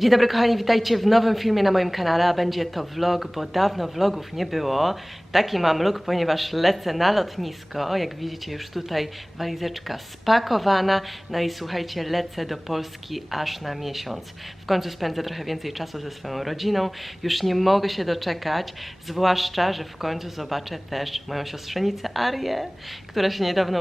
Dzień dobry kochani, witajcie w nowym filmie na moim kanale, a będzie to vlog, bo dawno vlogów nie było. Taki mam look, ponieważ lecę na lotnisko, jak widzicie już tutaj walizeczka spakowana, no i słuchajcie, lecę do Polski aż na miesiąc. W końcu spędzę trochę więcej czasu ze swoją rodziną, już nie mogę się doczekać, zwłaszcza, że w końcu zobaczę też moją siostrzenicę Arię, która się niedawno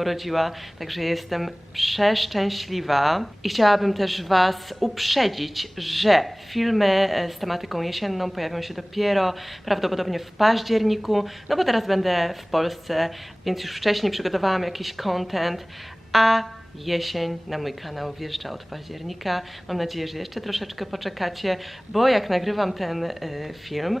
urodziła, także jestem przeszczęśliwa. I chciałabym też Was uprzedzić, że filmy e, z tematyką jesienną pojawią się dopiero prawdopodobnie w październiku, no bo teraz będę w Polsce, więc już wcześniej przygotowałam jakiś content, a jesień na mój kanał wjeżdża od października. Mam nadzieję, że jeszcze troszeczkę poczekacie, bo jak nagrywam ten y, film,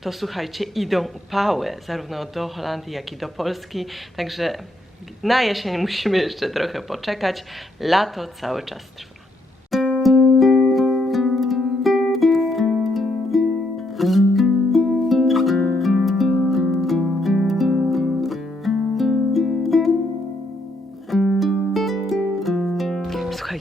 to słuchajcie, idą upały zarówno do Holandii, jak i do Polski, także na jesień musimy jeszcze trochę poczekać. Lato cały czas trwa.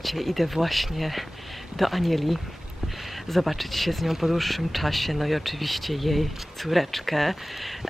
Słuchajcie, idę właśnie do Anieli zobaczyć się z nią po dłuższym czasie, no i oczywiście jej córeczkę.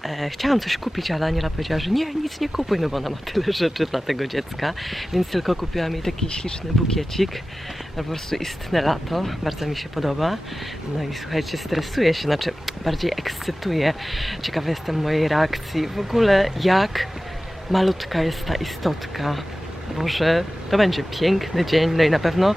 E, chciałam coś kupić, ale Aniela powiedziała, że nie, nic nie kupuj, no bo ona ma tyle rzeczy dla tego dziecka, więc tylko kupiłam jej taki śliczny bukiecik. No, po prostu istne lato, bardzo mi się podoba. No i słuchajcie, stresuję się, znaczy bardziej ekscytuję. Ciekawa jestem mojej reakcji. W ogóle jak malutka jest ta istotka. Boże, to będzie piękny dzień, no i na pewno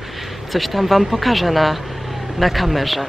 coś tam Wam pokażę na, na kamerze.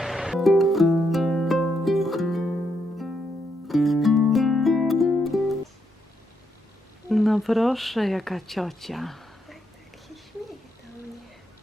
No proszę, jaka ciocia. Tak się śmieje do mnie.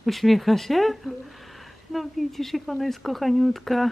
Uśmiecha się? No widzisz, jak ona jest kochaniutka.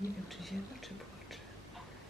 Nie wiem, czy płacze.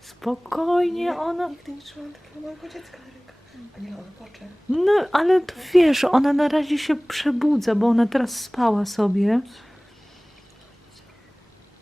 Spokojnie, ona... Nigdy nie trzymałam takiego małego dziecka na rękach. A nie, ona płacze. No, ale to wiesz, ona na razie się przebudza, bo ona teraz spała sobie.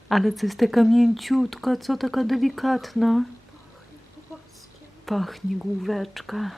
Ale co jest taka mięciutka, co taka delikatna. Pachnie główeczka.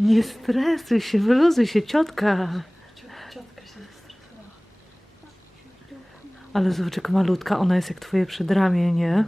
Nie stresuj się, wyluzuj się, ciotka. Ciotka się zestresowała. Ale zobacz, jak malutka, ona jest jak twoje przedramię, nie?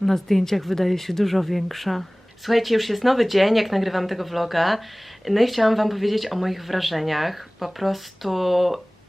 Na zdjęciach wydaje się dużo większa. Słuchajcie, już jest nowy dzień, jak nagrywam tego vloga. No i chciałam Wam powiedzieć o moich wrażeniach. Po prostu,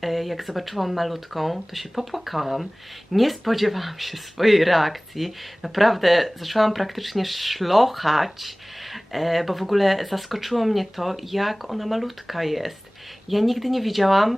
e, jak zobaczyłam malutką, to się popłakałam. Nie spodziewałam się swojej reakcji. Naprawdę zaczęłam praktycznie szlochać, e, bo w ogóle zaskoczyło mnie to, jak ona malutka jest. Ja nigdy nie widziałam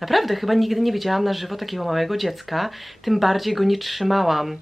Naprawdę, chyba nigdy nie widziałam na żywo takiego małego dziecka, tym bardziej go nie trzymałam.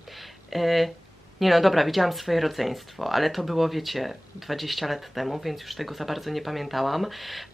Nie no, dobra, widziałam swoje rodzeństwo, ale to było, wiecie, 20 lat temu, więc już tego za bardzo nie pamiętałam.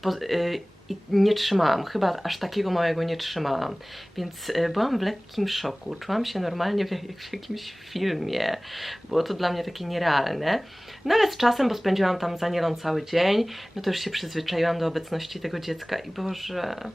Po, y, I nie trzymałam, chyba aż takiego małego nie trzymałam. Więc y, byłam w lekkim szoku, czułam się normalnie w, jak w jakimś filmie. Było to dla mnie takie nierealne. No ale z czasem, bo spędziłam tam za Anielą cały dzień, no to już się przyzwyczaiłam do obecności tego dziecka i Boże,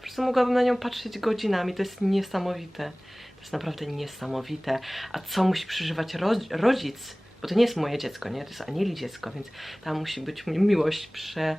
po prostu mogłabym na nią patrzeć godzinami. To jest niesamowite. To jest naprawdę niesamowite. A co musi przeżywać ro rodzic? Bo to nie jest moje dziecko, nie? To jest Anieli dziecko, więc tam musi być mi- miłość prze,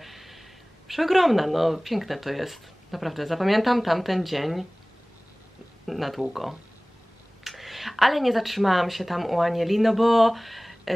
przeogromna. No, piękne to jest. Naprawdę, zapamiętam tamten dzień na długo. Ale nie zatrzymałam się tam u Anieli, no bo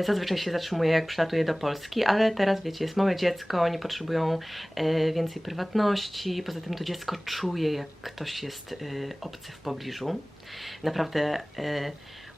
zazwyczaj się zatrzymuję jak przylatuję do Polski, ale teraz wiecie, jest małe dziecko, oni potrzebują e, więcej prywatności, poza tym to dziecko czuje, jak ktoś jest e, obcy w pobliżu. Naprawdę e,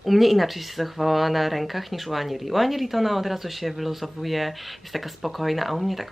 u mnie inaczej się zachowała na rękach niż u Anieli. U Anieli to ona od razu się wyluzowuje, jest taka spokojna, a u mnie tak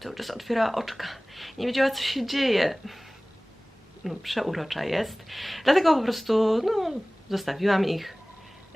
cały czas otwiera oczka. Nie wiedziała, co się dzieje. No, przeurocza jest. Dlatego po prostu, no, zostawiłam ich.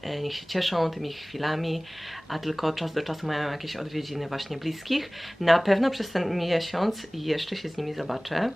E, Niech się cieszą tymi chwilami, a tylko czas do czasu mają jakieś odwiedziny właśnie bliskich. Na pewno przez ten miesiąc jeszcze się z nimi zobaczę.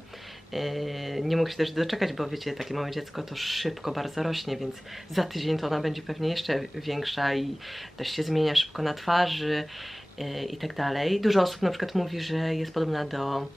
E, Nie mogę się też doczekać, bo wiecie, takie małe dziecko to szybko bardzo rośnie, więc za tydzień to ona będzie pewnie jeszcze większa i też się zmienia szybko na twarzy e, i tak dalej. Dużo osób na przykład mówi, że jest podobna do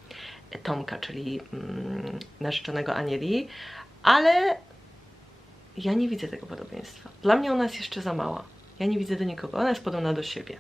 Tomka, czyli mm, narzeczonego Anieli, ale ja nie widzę tego podobieństwa. Dla mnie ona jest jeszcze za mała. Ja nie widzę do nikogo. Ona jest podobna do siebie.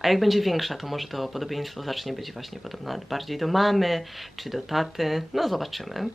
A jak będzie większa, to może to podobieństwo zacznie być właśnie podobne bardziej do mamy czy do taty. No zobaczymy.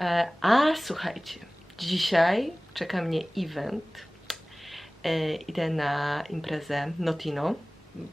E, A słuchajcie, dzisiaj czeka mnie event. E, Idę na imprezę Notino.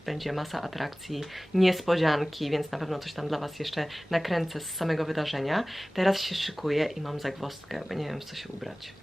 Będzie masa atrakcji, niespodzianki, więc na pewno coś tam dla Was jeszcze nakręcę z samego wydarzenia. Teraz się szykuję i mam zagwozdkę, bo nie wiem w co się ubrać.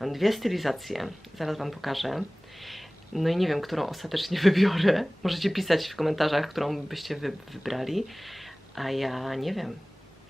Mam dwie stylizacje, zaraz Wam pokażę. No i nie wiem, którą ostatecznie wybiorę. Możecie pisać w komentarzach, którą byście wy wybrali. A ja nie wiem.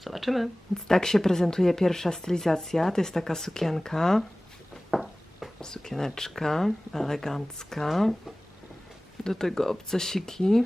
Zobaczymy. Więc tak się prezentuje pierwsza stylizacja. To jest taka sukienka. Sukieneczka elegancka. Do tego obcasiki.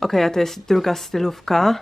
Ok, a to jest druga stylówka.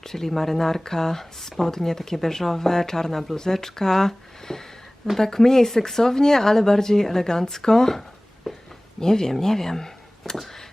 Czyli marynarka, spodnie takie beżowe, czarna bluzeczka. No tak mniej seksownie, ale bardziej elegancko. Nie wiem, nie wiem.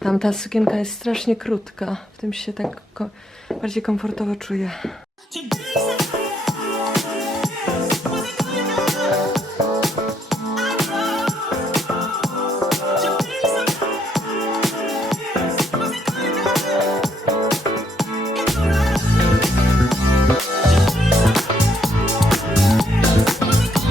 Tamta sukienka jest strasznie krótka. W tym się tak ko bardziej komfortowo czuję.